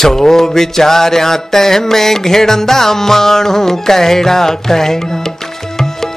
छो वीचारिया तंहिं में घिड़ंदा माण्हू कहिड़ा कहिड़ा।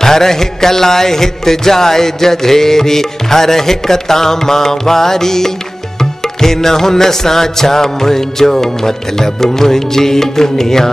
हर हिक लाइ हित जाए जझेरी, हर हिक तामा वारी। हिन हुन सां छा मुंहिंजो मतिलबु मुंहिंजी दुनिया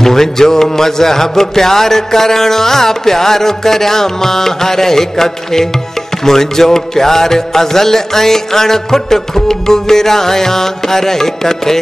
मुंहिंजो मज़हब प्यार करण आ, प्यार करियाँ माँ हर हिक खे। मुंहिंजो प्यार अज़ल ऐं अणखुट ख़ूब विरायां हर हिक खे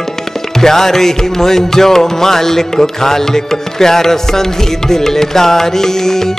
प्यार ई मुंहिंजो मालिक, ख़ालिक, प्यार संधी दिलदारी।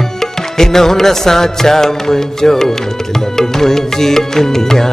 हिन हुन सां छा मुंहिंजो मतिलबु मुंहिंजी दुनिया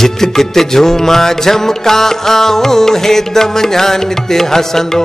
जित कित झूमा झमका आऊँ, हे दम नित हसंदो।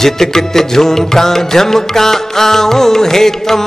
जित कित झूमका, झमका, आऊँ हे तम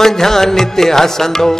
नित हसंदो।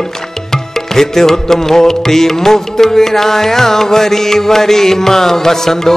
हित हुत मोती मुफ़्त विराया, वरी वरी माँ वसंदो।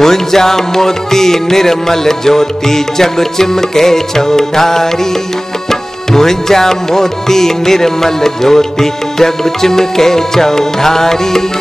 मुंहिंजा मोती निर्मल ज्योति, जग चिमके चौधारी मुंहिंजा मोती निर्मल ज्योति, जग चिमके चौधारी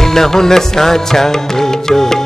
हिन हुन सां छा मुंहिंजो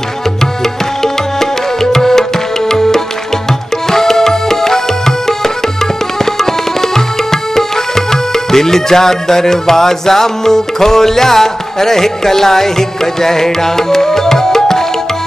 दिल जा दरवाज़ा मूं खोलिया रह कलाए हिकु जहिड़ा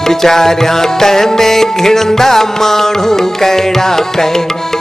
वीचारिया तंहिं में घिड़ंदा माण्हू कहिड़ा कहिड़ा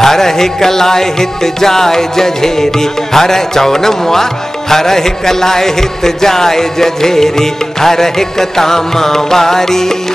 हर हिक लाइ हित जाए जझेरी, हर चओ मुआ, हर हिक लाइ हित जाए जझेरी, हर हिक तामा वारी।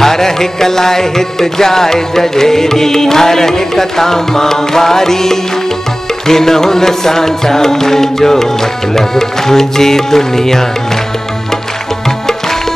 हर हिक लाइ हित जाए जझेरी, हर हिक तामा वारी। हिन हुन सां छा मुंहिंजो मतिलबु मुंहिंजी दुनिया।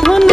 हुन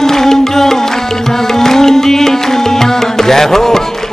मुंहिंजो मतिलबु मुंहिंजी दुनिया। जय हो।